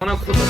Bana çalışıyorsun?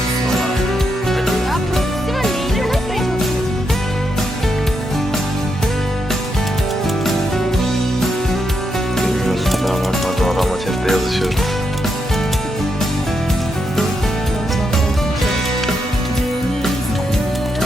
Bilmiyorsun daha adamla chatte yazışıyorum.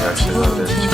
Yaşlılar da çıktı.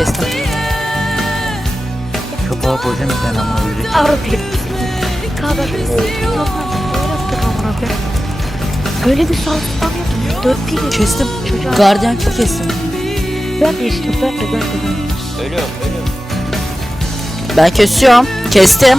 Kestim. Kapağı koyacağım bir tane amına koyacağım. Avrupa kadar yarattık amına koyayım. Öyle bir sarsıntı yaptım. Dört kilo. Kestim. Çocuğa Gardiyan kill kestim. ben de istiyorum ben de ben de ben de. Ölüyorum ölüyorum. Ben kesiyorum. Kestim.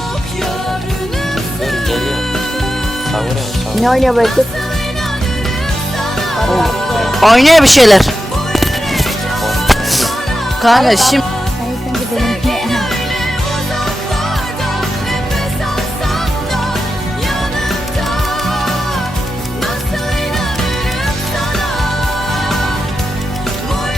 Ne oynuyor böyle? Oynuyor bir şeyler. Kanka şimdi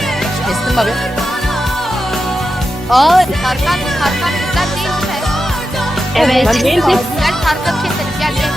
Ben kestim abi. Aa Tarkan, Tarkan bizden değil mi? Evet. Gel Tarkan'ı keselim gel gel.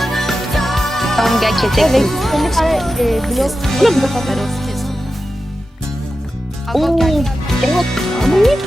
Tamam gel keselim. Evet. Senin tane e, blok. Abo gel. Evet. Ama niye?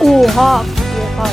Oha. Oha.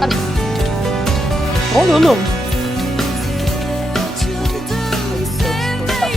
Bak. Ne oluyor oğlum?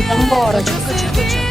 Ben bu arada kaçıyor kaçıyor kaçıyor.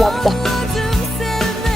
yaptı.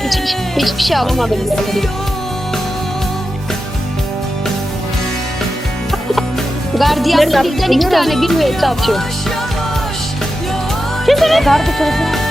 Hiçbir, hiçbir şey alamadım. Gardiyan bizden iki tane bir vs atıyor. Kesin. Gardı sırası.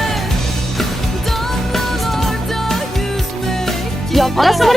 Ya arası var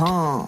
Ya ha.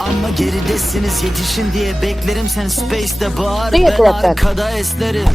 Ama geridesiniz yetişin diye beklerim sen space'de bağır ben yapacaklar? arkada esnerim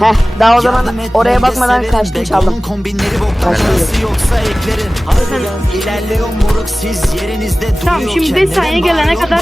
Heh daha o zaman Yardım etmeyi oraya de bakmadan severim. kaçtım Begonun çaldım. kombinleri boktan Kaçtım. parası yoksa eklerim Harbiden ilerliyor moruk siz yerinizde Tamam, duruyor şimdi beş saniye gelene kadar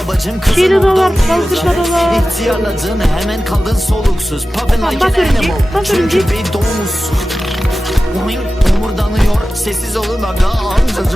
şeyde dolar, kalkırda dolar. İhtiyarladın hemen kaldın soluksuz Puffin like bas an animal bas Çünkü önce. bir domuzsun Boing omurdanıyor Sessiz olun aga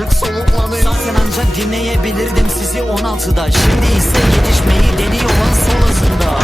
amcacık soluklanıyor Zaten ancak dinleyebilirdim sizi 16'da Şimdi ise yetişmeyi deniyor lan son hızında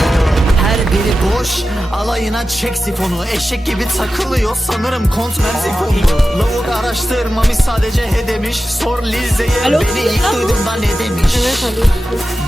her biri boş Alayına çek sifonu. Eşek gibi takılıyor sanırım kontmen sifonu. Lavuk araştırmamış sadece he demiş Sor Lize'ye beni ilk duyduğumda ne demiş?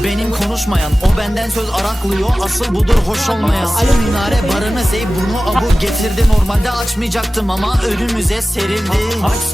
Benim konuşmayan o benden söz araklıyor. Asıl budur hoş olmayan. Minare barını zey bunu abu getirdi. Normalde açmayacaktım ama önümüze serildi.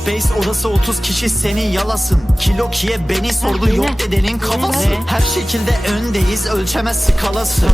Space odası 30 kişi seni yalasın. Kilokiye beni sordu. Yok dedenin kafası. Her şekilde öndeyiz ölçemez skalası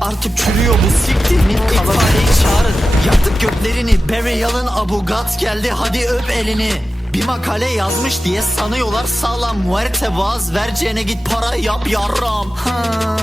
Artık çürüyor bu siktiğimin itfaiyeyi çağırın. Yaktık göklerini. Burial'ın abugat geldi. Hadi öp elini. Bir makale yazmış diye sanıyorlar. Sağlam Muerte vaz vereceğine git para yap yarram. Ha.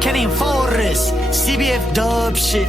Kenny Forrest CBF dope shit.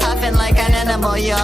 Puffin like an animal yo.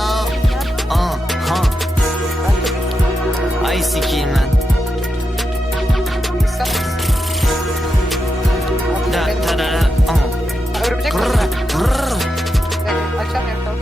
Uh, huh. Ay sikiyim. lan Yapalım.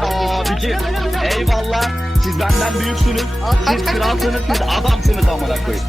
Abicim eyvallah. Siz benden büyüksünüz. Aa, kaç, siz kaç, kralsınız kaç, siz adamsınız amına koyayım.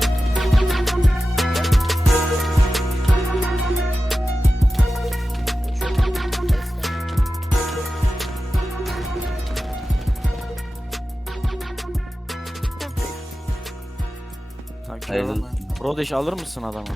Rodeş alır mısın adamı?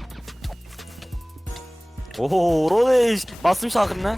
Oho Rodeş. Bastım şarkını.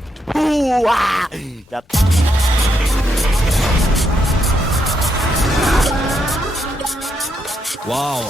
Wow.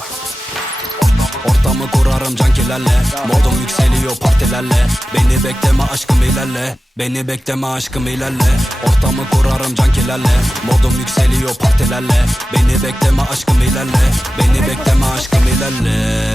Ortamı kurarım cankilerle Modum yükseliyor partilerle. Beni bekleme aşkım ilerle. Beni bekleme aşkım ilerle. Ortamı kurarım cankilerle Modum yükseliyor partilerle. Beni bekleme aşkım ilerle. Beni bekleme aşkım ilerle.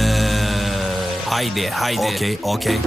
Haydi haydi. Okey okey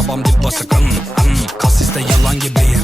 Arabam dip basık hmm. Kasiste yılan gibiyim.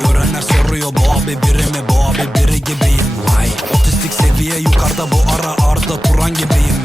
Görenler soruyor bu abi biri mi? Bu abi biri gibiyim. Vay. Otistik seviye yukarıda bu ara Arda Turan gibiyim.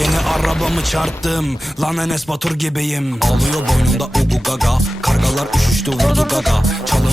Yeni arabamı çarptım Lan Enes Batur gibiyim. Ağlıyor boynumda ugu gaga Kargalar üşüştü vurdu gaga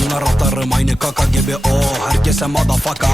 Çalımlar atarım aynı kaka gibi. O herkese madafaka.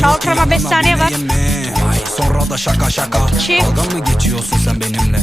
Şalkırma, beş saniye var. Sonra da şaka şaka. Dalga mı geçiyorsun sen benimle?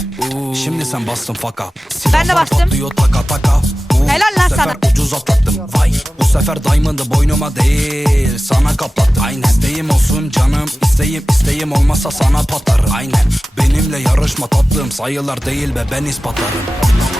Şimdi sen bastın faka Ben de bastım. patlıyor taka taka Helal lan bu sefer sana. ucuz atlattım. Vay bu sefer diamond'ı boynuma değil Sana kaplattım. Aynen. İsteğim olsun canım isteğim isteğim olmasa sana patlarım Aynen. Benimle yarışma tatlım sayılar değil be ben ispatlarım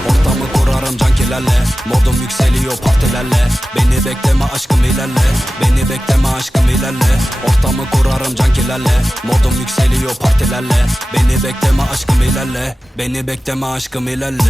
Ortamı kurarım cankilerle Modum yükseliyor partilerle. Beni bekleme aşkım ilerle Beni bekleme aşkım ilerle. Ortamı kurarım cankilerle Modum yükseliyor partilerle. Beni bekleme aşkım ilerle Beni bekleme aşkım ilerle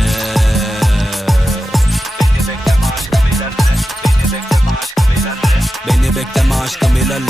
Beni bekleme aşkım ilerle.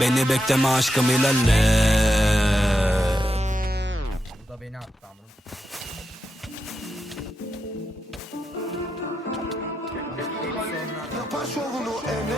Beni bekleme aşkım ilerle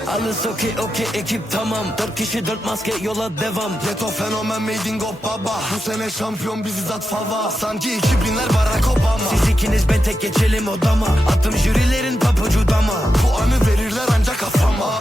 Alles okey okey ekip tamam. Dört kişi dört maske yola devam. Yeto fenomen made in God baba. Bu sene şampiyon bizi zat fava. Sanki 2000'ler Barack Obama. Siz ikiniz ben tek geçelim odama. Attım jürilerin papucu dama Bu anı verirler ancak kafama.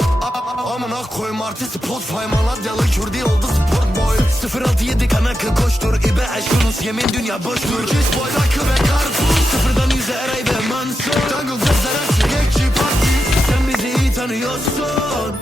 Amına koyma artist pot fay Malatyalı Kürdi oldu sport boy. 067 kanakı koştur İbe aşkınus yemin dünya boştur. Türkiş boydakı ve karpuz. Sıfırdan yüze Eray ve Mansur. Jungle Cezere sürekli parti. Sen bizi iyi tanıyorsun.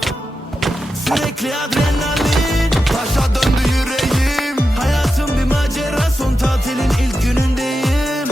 Sürekli adrenalin. Taşa döndü yüreğim. Hayatım bir macera son tatilin ilk günündeyim.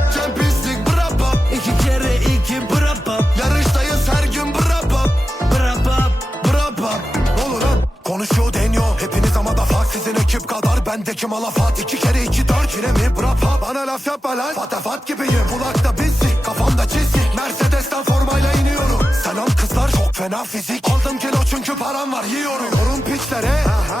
Champions brapa İki kere iki brapa Yarıştayız her gün brapa Brapa brapa Ne olur lan Konuşuyor deniyor. Hepiniz ama da fak sizin ekip kadar. Bendeki malafat iki kere iki dört. Yine mi? Brapa Bana laf yapma lan. Fatafat gibiyim. Kulakta bizsi Kafamda çizik. Mercedes'ten formayla iniyorum Selam kızlar çok fena fizik. Aldım kilo çünkü param var yiyorum. Yorum piçlere. Ha, ha,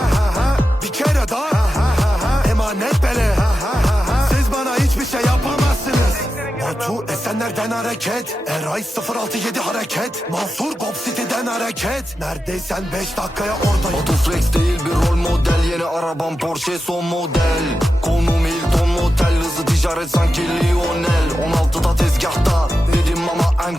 ha, ha. Bir kere daha. Ha, ha, ha, ha. Emanet bele. Ha, ha, ha, ha. Siz bana hiçbir şey yapamazsınız. Batu Esenler'den hareket. Eray 067 hareket. Mansur Gop City'den hareket. Neredeysen 5 dakikaya oradayım Otoflex değil bir rol model. Yeni arabam Porsche son model. Konum Hilton Motel. Hızlı ticaret sanki Lionel. 16'da tezgahta. Dedim ama en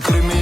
kriminal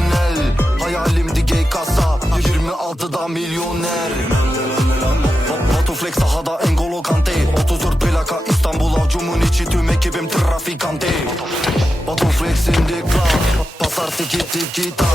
Pasar tiki tiki ta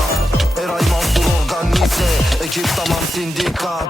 Eray Mansur organize Ekip tamam sindikat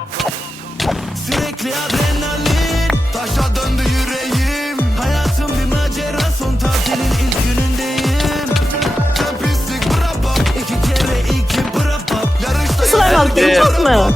Sürekli adrenalin Taşa döndü yüreğim Hayatım bir macera son tatilin ilk günündeyim Champions brapa İki kere iki brapa her alttın gün çok mu?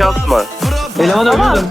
Yapma. brapa Eleman öldürdüm.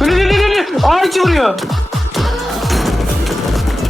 Hülü hülü hülü. Ağaç vuruyor.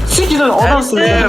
Sikidin adamsın ya.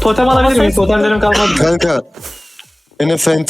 Totem alabilir miyim? Totemlerim kalmadı. Kanka. Beni Phantom